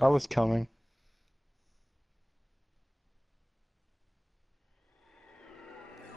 I was coming.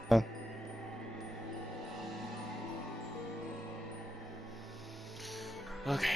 Uh, Okay.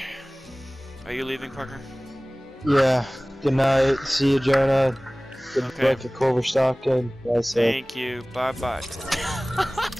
Are you leaving, Parker? Yeah. Good night. See you, Jonah. Good Okay. luck at Culverstock and that's it. Thank you. Bye bye.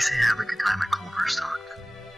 Say have a good time at Culverstock?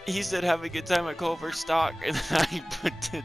He said have a good time at Culver Stock, and I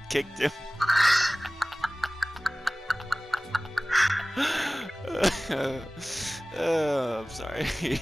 kicked him. uh, I'm sorry.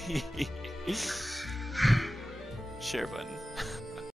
Share button.